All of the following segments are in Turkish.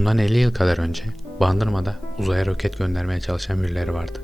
Bundan 50 yıl kadar önce Bandırma'da uzaya roket göndermeye çalışan birileri vardı.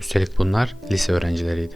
Üstelik bunlar lise öğrencileriydi.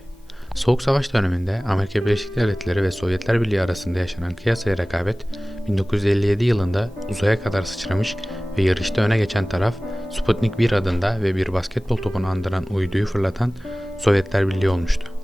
Soğuk Savaş döneminde Amerika Birleşik Devletleri ve Sovyetler Birliği arasında yaşanan kıyasaya rekabet 1957 yılında uzaya kadar sıçramış ve yarışta öne geçen taraf Sputnik 1 adında ve bir basketbol topunu andıran uyduyu fırlatan Sovyetler Birliği olmuştu.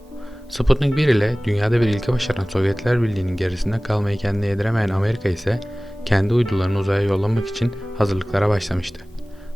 Sputnik 1 ile dünyada bir ilke başaran Sovyetler Birliği'nin gerisinde kalmayı kendine yediremeyen Amerika ise kendi uydularını uzaya yollamak için hazırlıklara başlamıştı.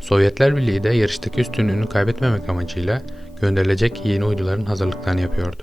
Sovyetler Birliği de yarıştaki üstünlüğünü kaybetmemek amacıyla gönderilecek yeni uyduların hazırlıklarını yapıyordu.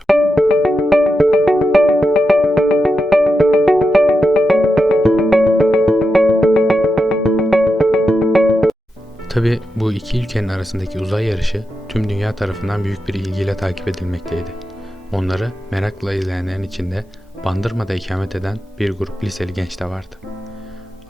Tabi bu iki ülkenin arasındaki uzay yarışı tüm dünya tarafından büyük bir ilgiyle takip edilmekteydi. Onları merakla izleyenlerin içinde Bandırma'da ikamet eden bir grup liseli genç de vardı.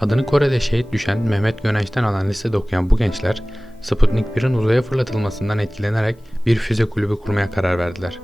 Adını Kore'de şehit düşen Mehmet Gönenç'ten alan lisede okuyan bu gençler, Sputnik 1'in uzaya fırlatılmasından etkilenerek bir füze kulübü kurmaya karar verdiler.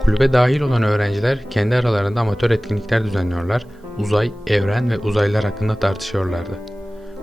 Kulübe dahil olan öğrenciler kendi aralarında amatör etkinlikler düzenliyorlar, uzay, evren ve uzaylılar hakkında tartışıyorlardı.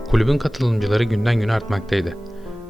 Kulübün katılımcıları günden güne artmaktaydı.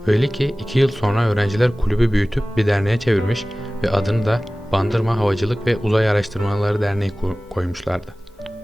Öyle ki iki yıl sonra öğrenciler kulübü büyütüp bir derneğe çevirmiş ve adını da Bandırma Havacılık ve Uzay Araştırmaları Derneği ko- koymuşlardı.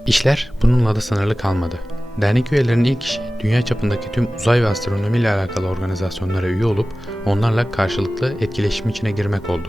İşler bununla da sınırlı kalmadı. Dernek üyelerinin ilk işi dünya çapındaki tüm uzay ve astronomi ile alakalı organizasyonlara üye olup onlarla karşılıklı etkileşim içine girmek oldu.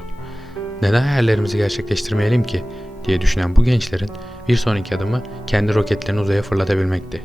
Neden hayallerimizi gerçekleştirmeyelim ki diye düşünen bu gençlerin bir sonraki adımı kendi roketlerini uzaya fırlatabilmekti.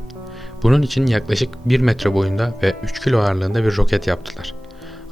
Bunun için yaklaşık 1 metre boyunda ve 3 kilo ağırlığında bir roket yaptılar.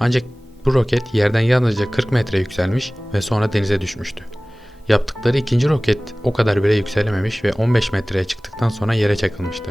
Ancak bu roket yerden yalnızca 40 metre yükselmiş ve sonra denize düşmüştü. Yaptıkları ikinci roket o kadar bile yükselememiş ve 15 metreye çıktıktan sonra yere çakılmıştı.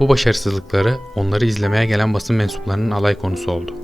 Bu başarısızlıkları onları izlemeye gelen basın mensuplarının alay konusu oldu.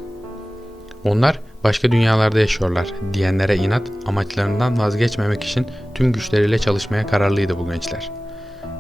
Onlar başka dünyalarda yaşıyorlar diyenlere inat amaçlarından vazgeçmemek için tüm güçleriyle çalışmaya kararlıydı bu gençler.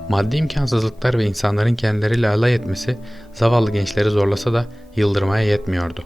Maddi imkansızlıklar ve insanların kendileriyle alay etmesi zavallı gençleri zorlasa da yıldırmaya yetmiyordu.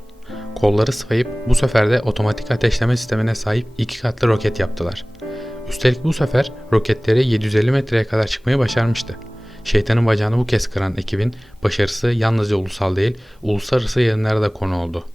Kolları sıvayıp bu sefer de otomatik ateşleme sistemine sahip iki katlı roket yaptılar. Üstelik bu sefer roketleri 750 metreye kadar çıkmayı başarmıştı. Şeytanın bacağını bu kez kıran ekibin başarısı yalnızca ulusal değil, uluslararası yayınlara da konu oldu.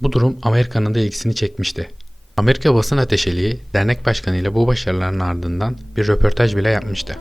Bu durum Amerika'nın da ilgisini çekmişti. Amerika Basın Ateşeliği dernek başkanı ile bu başarıların ardından bir röportaj bile yapmıştı.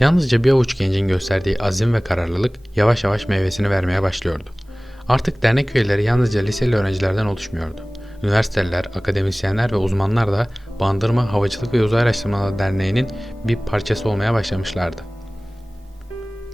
Yalnızca bir avuç gencin gösterdiği azim ve kararlılık yavaş yavaş meyvesini vermeye başlıyordu. Artık dernek üyeleri yalnızca liseli öğrencilerden oluşmuyordu. Üniversiteler, akademisyenler ve uzmanlar da Bandırma Havacılık ve Uzay Araştırmaları Derneği'nin bir parçası olmaya başlamışlardı.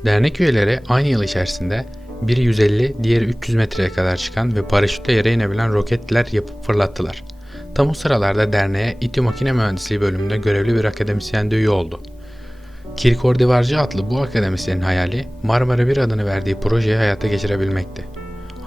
Dernek üyeleri aynı yıl içerisinde biri 150, diğeri 300 metreye kadar çıkan ve paraşütle yere inebilen roketler yapıp fırlattılar. Tam o sıralarda derneğe İTÜ Makine Mühendisliği bölümünde görevli bir akademisyen de üye oldu. Kirkor Divarcı adlı bu akademisyenin hayali Marmara 1 adını verdiği projeyi hayata geçirebilmekti.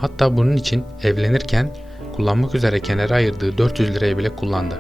Hatta bunun için evlenirken kullanmak üzere kenara ayırdığı 400 lirayı bile kullandı.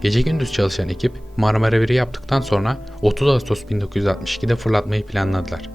Gece gündüz çalışan ekip Marmara 1'i yaptıktan sonra 30 Ağustos 1962'de fırlatmayı planladılar.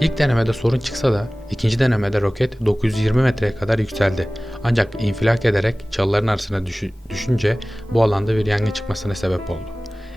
İlk denemede sorun çıksa da ikinci denemede roket 920 metreye kadar yükseldi. Ancak infilak ederek çalıların arasına düşü- düşünce bu alanda bir yangın çıkmasına sebep oldu.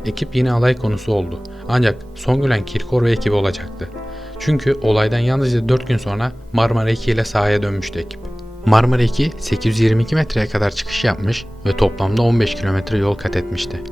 Ekip yine alay konusu oldu. Ancak son gülen Kirkor ve ekibi olacaktı. Çünkü olaydan yalnızca 4 gün sonra Marmara 2 ile sahaya dönmüştü ekip. Marmara 2 822 metreye kadar çıkış yapmış ve toplamda 15 kilometre yol kat etmişti.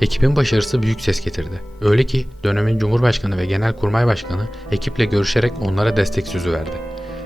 Ekibin başarısı büyük ses getirdi. Öyle ki dönemin Cumhurbaşkanı ve Genelkurmay Başkanı ekiple görüşerek onlara destek sözü verdi.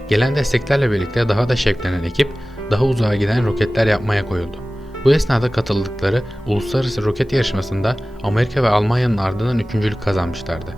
Gelen desteklerle birlikte daha da şevklenen ekip daha uzağa giden roketler yapmaya koyuldu. Bu esnada katıldıkları uluslararası roket yarışmasında Amerika ve Almanya'nın ardından üçüncülük kazanmışlardı.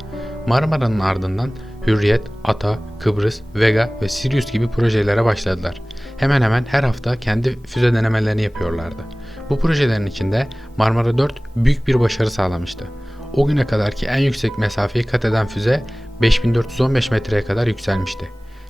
Marmara'nın ardından Hürriyet, Ata, Kıbrıs, Vega ve Sirius gibi projelere başladılar. Hemen hemen her hafta kendi füze denemelerini yapıyorlardı. Bu projelerin içinde Marmara 4 büyük bir başarı sağlamıştı. O güne kadarki en yüksek mesafeyi kat eden füze 5415 metreye kadar yükselmişti.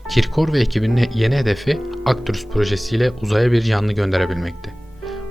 Kirkor ve ekibinin yeni hedefi Arcturus projesiyle uzaya bir canlı gönderebilmekti.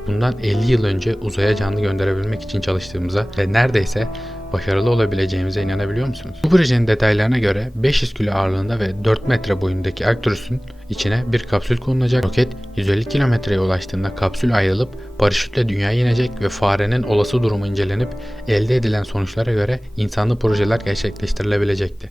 Bundan 50 yıl önce uzaya canlı gönderebilmek için çalıştığımıza ve neredeyse başarılı olabileceğimize inanabiliyor musunuz? Bu projenin detaylarına göre 500 kilo ağırlığında ve 4 metre boyundaki Arcturus'un içine bir kapsül konulacak. Roket 150 kilometreye ulaştığında kapsül ayrılıp paraşütle dünyaya inecek ve farenin olası durumu incelenip elde edilen sonuçlara göre insanlı projeler gerçekleştirilebilecekti.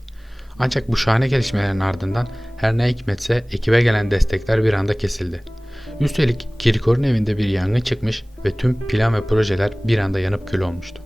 Ancak bu şahane gelişmelerin ardından her ne hikmetse ekibe gelen destekler bir anda kesildi. Üstelik Kirkor'un evinde bir yangın çıkmış ve tüm plan ve projeler bir anda yanıp kül olmuştu.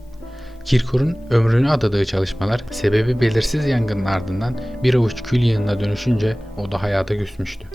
Kirkor'un ömrünü adadığı çalışmalar sebebi belirsiz yangının ardından bir avuç kül yığınına dönüşünce o da hayata küsmüştü.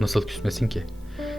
Nasıl küsmesin ki?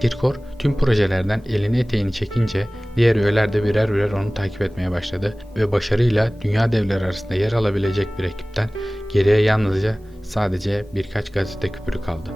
Kirkor tüm projelerden elini eteğini çekince diğer üyeler de birer birer onu takip etmeye başladı ve başarıyla dünya devleri arasında yer alabilecek bir ekipten geriye yalnızca sadece birkaç gazete küpürü kaldı.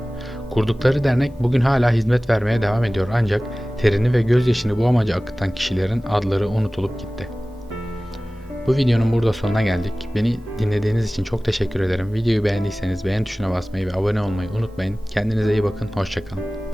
Kurdukları dernek bugün hala hizmet vermeye devam ediyor ancak terini ve gözyaşını bu amaca akıtan kişilerin adları unutulup gitti. Bu videonun burada sonuna geldik. Beni dinlediğiniz için çok teşekkür ederim. Videoyu beğendiyseniz beğen tuşuna basmayı ve abone olmayı unutmayın. Kendinize iyi bakın. Hoşçakalın.